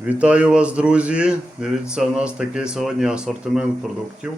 Вітаю вас, друзі! Дивіться, у нас такий сьогодні асортимент продуктів.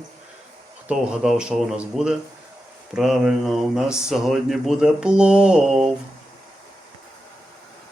Хто вгадав, що у нас буде? Правильно, у нас сьогодні буде плов.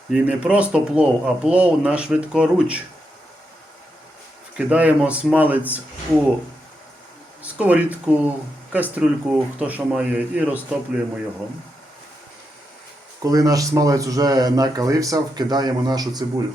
І не просто плов, а плов на швидкоруч. Вкидаємо смалець у сковорідку, кастрюльку, хто що має, і розтоплюємо його. Коли наш смалець вже накалився, вкидаємо нашу цибулю.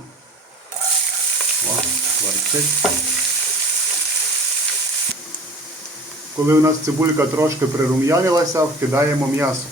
Коли у нас цибулька трошки прирум'янилася, вкидаємо м'ясо.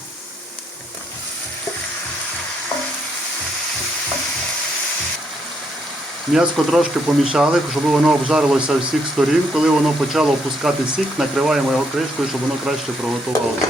М'яско трошки помішали, щоб воно обжарилося всіх сторін. Коли воно почало пускати сік, накриваємо його кришкою, щоб воно краще приготувалося.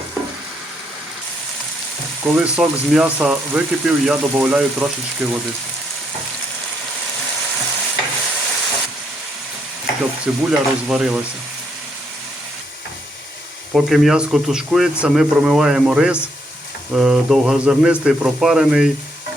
Коли сок з м'яса википів, я додаю трошечки води. Щоб цибуля розварилася. Поки м'яско тушкується, ми промиваємо рис е, довгозернистий, пропарений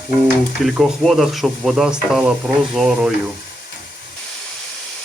у кількох водах, щоб вода стала прозорою.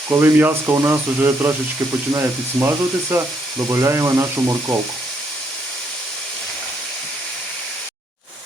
Коли м'яско у нас вже трошечки починає підсмажуватися, додаємо нашу морковку.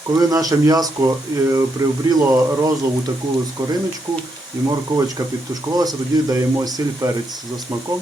Коли наше м'яско е, приобріло розову таку скориночку і морковочка підтушкувалася, тоді даємо сіль перець за смаком.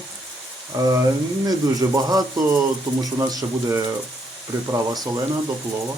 Е, Не дуже багато, тому що у нас ще буде приправа солена до плова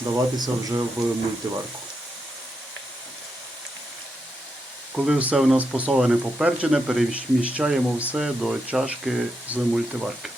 даватися вже в мультиварку. Коли все у нас посолене поперчене, переміщаємо все до чашки з мультиварки.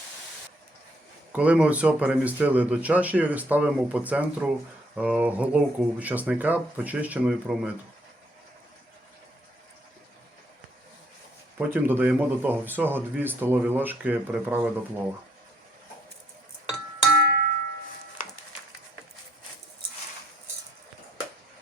Коли ми все перемістили до чаші, ставимо по центру головку часника почищену і промиту. Потім додаємо до того всього 2 столові ложки приправи до плова.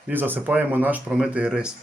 І засипаємо наш промитий рис.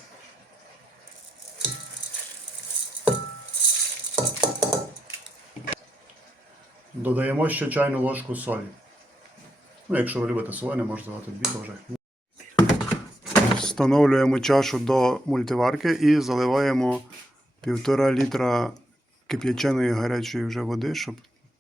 Додаємо ще чайну ложку солі. Ну, якщо ви любите солене, можете додати дві теж. Встановлюємо чашу до мультиварки і заливаємо півтора літра кип'яченої гарячої вже води, щоб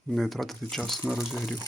не тратити час на розігрів.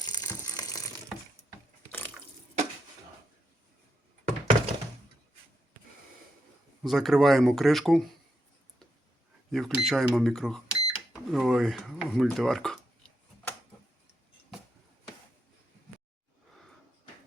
Закриваємо кришку і включаємо мікро... Ой, мультиварку.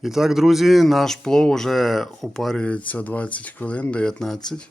І так, друзі, наш плов вже опарюється 20 хвилин, 19.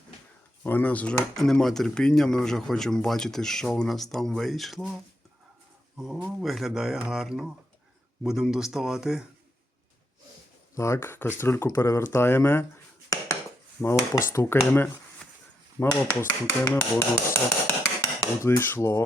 У нас вже нема терпіння, ми вже хочемо бачити, що у нас там вийшло. О, виглядає гарно. Будемо доставати. Так, кастрюльку перевертаємо. Мало постукаємо. Мало постукаємо, воно все одійшло.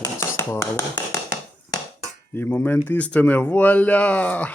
От стало. І момент істини. Вуаля!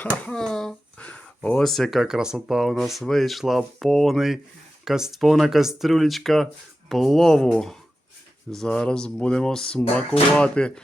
Ось яка красота у нас вийшла. Повний, повна кастрюлечка плову. Зараз будемо смакувати.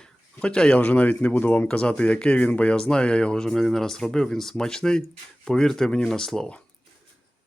Хоча я вже навіть не буду вам казати, який він, бо я знаю, я його вже не один раз робив. Він смачний. Повірте мені на слово.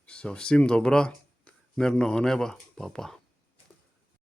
Все, всім добра, мирного неба, па-па.